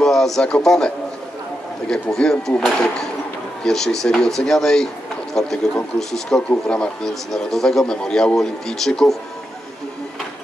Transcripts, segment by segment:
Wisła Zakopane. Tak jak mówiłem, półmetek pierwszej serii ocenianej, otwartego konkursu skoków w ramach Międzynarodowego Memoriału Olimpijczyków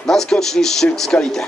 na skoczni Szczyrk Skalite.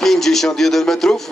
Pięćdziesiąt jeden metrów.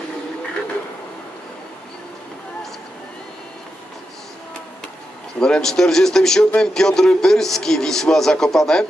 Numerem 47 Piotr Byrski, Wisła Zakopane.